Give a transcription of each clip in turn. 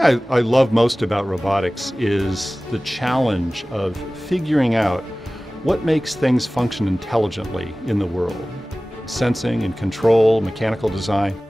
I, I love most about robotics is the challenge of figuring out what makes things function intelligently in the world. Sensing and control, mechanical design.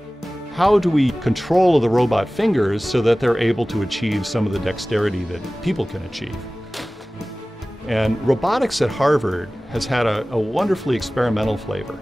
How do we control the robot fingers so that they're able to achieve some of the dexterity that people can achieve? And robotics at Harvard has had a, a wonderfully experimental flavor.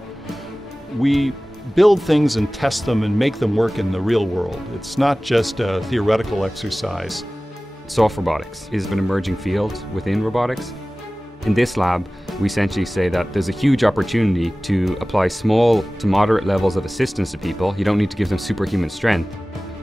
We build things and test them and make them work in the real world. It's not just a theoretical exercise. Soft robotics is an emerging field within robotics. In this lab, we essentially say that there's a huge opportunity to apply small to moderate levels of assistance to people. You don't need to give them superhuman strength,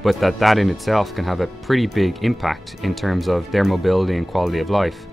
but that that in itself can have a pretty big impact in terms of their mobility and quality of life.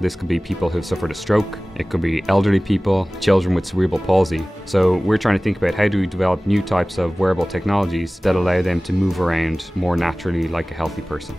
This could be people who've suffered a stroke, it could be elderly people, children with cerebral palsy. So we're trying to think about how do we develop new types of wearable technologies that allow them to move around more naturally like a healthy person.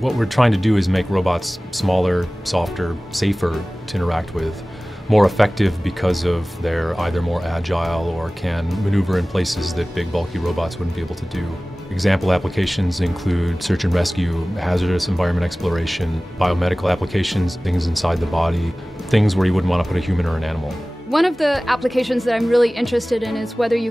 What we're trying to do is make robots smaller, softer, safer to interact with, more effective because of they're either more agile or can maneuver in places that big bulky robots wouldn't be able to do. Example applications include search and rescue, hazardous environment exploration, biomedical applications, things inside the body, things where you wouldn't want to put a human or an animal. One of the applications that I'm really interested in is whether you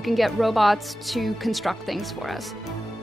can get robots to construct things for us.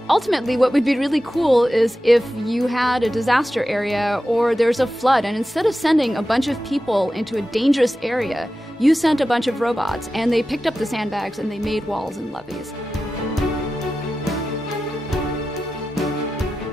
Ultimately, what would be really cool is if you had a disaster area or there's a flood, and instead of sending a bunch of people into a dangerous area, you sent a bunch of robots and they picked up the sandbags and they made walls and levees.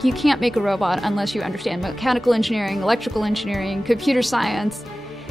You can't make a robot unless you understand mechanical engineering, electrical engineering, computer science,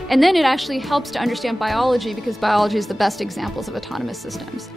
and then it actually helps to understand biology because biology is the best examples of autonomous systems.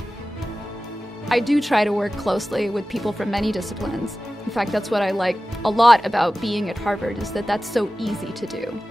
I do try to work closely with people from many disciplines. In fact, that's what I like a lot about being at Harvard is that that's so easy to do.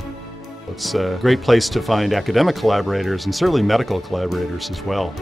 It's a great place to find academic collaborators and certainly medical collaborators as well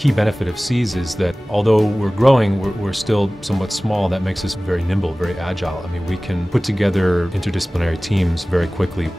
key benefit of SEAS is that although we're growing, we're, we're, still somewhat small. That makes us very nimble, very agile. I mean, we can put together interdisciplinary teams very quickly.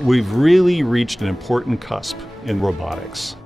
We've really reached an important cusp in robotics.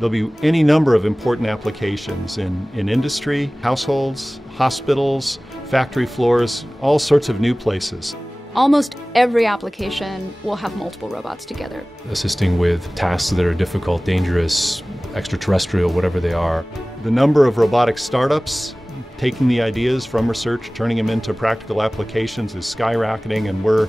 There'll be any number of important applications in, in industry, households, hospitals, factory floors, all sorts of new places. Almost every application will have multiple robots together. Assisting with tasks that are difficult, dangerous, extraterrestrial, whatever they are. The number of robotic startups taking the ideas from research, turning them into practical applications is skyrocketing, and we're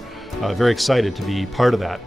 uh, very excited to be part of that.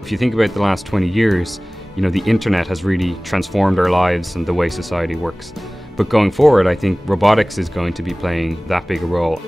If you think about the last 20 years, you know, the internet has really transformed our lives and the way society works. But going forward, I think robotics is going to be playing that big a role.